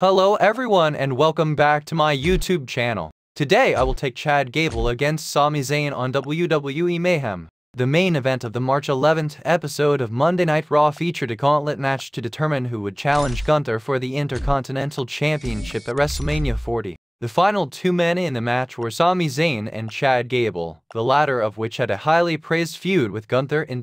Hello everyone and welcome back to my YouTube channel. Today I will take Chad Gable against Sami Zayn on WWE Mayhem. The main event of the March 11th episode of Monday Night Raw featured a gauntlet match to determine who would challenge Gunther for the Intercontinental Championship at WrestleMania 40. The final two men in the match were Sami Zayn and Chad Gable, the latter of which had a highly praised feud with Gunther in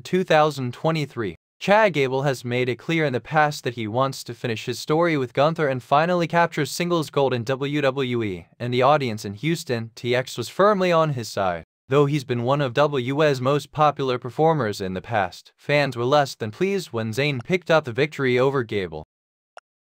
2023. Chad Gable has made it clear in the past that he wants to finish his story with Gunther and finally capture singles gold in WWE, and the audience in Houston, TX was firmly on his side. Though he's been one of WWE's most popular performers in the past, fans were less than pleased when Zayn picked up the victory over Gable.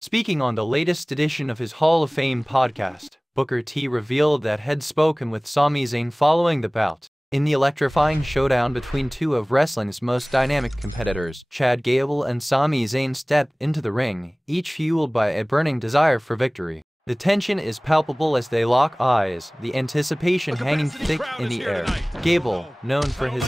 Speaking on the latest edition of his Hall of Fame podcast, Booker T revealed that had spoken with Sami Zayn following the bout. In the electrifying showdown between two of wrestling's most dynamic competitors, Chad Gable and Sami Zayn step into the ring, each fueled by a burning desire for victory. The tension is palpable as they lock eyes, the anticipation hanging thick in the air. Gable, known for his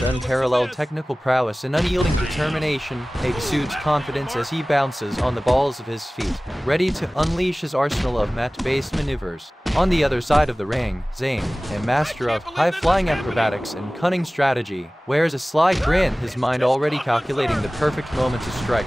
unparalleled technical prowess and unyielding determination, exudes confidence as he bounces on the balls of his feet, ready to unleash his arsenal of mat-based maneuvers. On the other side of the ring, Zayn, a master of high-flying acrobatics and cunning strategy, wears a sly grin, his mind already calculating the perfect moment to strike.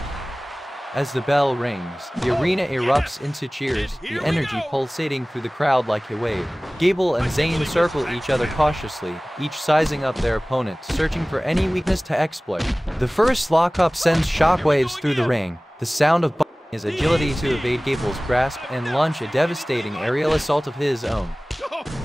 As the bell rings, the arena erupts into cheers, the energy pulsating through the crowd like a wave. Gable and Zayn circle each other cautiously, each sizing up their opponent, searching for any weakness to exploit. The first lockup sends shockwaves through the ring, the sound of his agility to evade Gable's grasp and launch a devastating aerial assault of his own.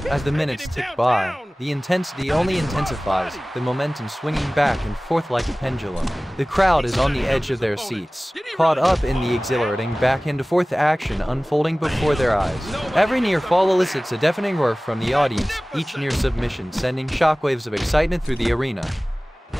As the minutes tick by, the intensity only intensifies, the momentum swinging back and forth like a pendulum. The crowd is on the edge of their seats, caught up in the exhilarating back and forth action unfolding before their eyes. Every near fall elicits a deafening roar from the audience, each near submission sending shockwaves of excitement through the arena.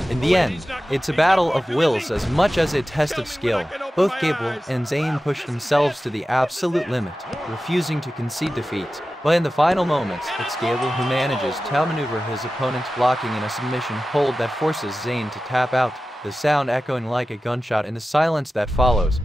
In the end, it's a battle of wills as much as a test of skill. Both Gable and Zayn push themselves to the absolute limit, refusing to concede defeat. But in the final moments, it's Gable who manages to outmaneuver his opponent, blocking in a submission hold that forces Zayn to tap out, the sound echoing like a gunshot in the silence that follows.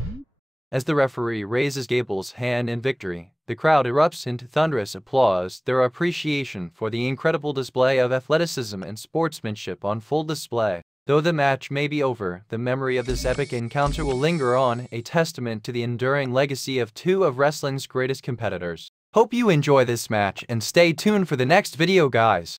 As the referee raises Gable's hand in victory, the crowd erupts into thunderous applause, their appreciation for the incredible display of athleticism and sportsmanship on full display. Though the match may be over, the memory of this epic encounter will linger on, a testament to the enduring legacy of two of wrestling's greatest competitors. Hope you enjoy this match and stay tuned for the next video guys.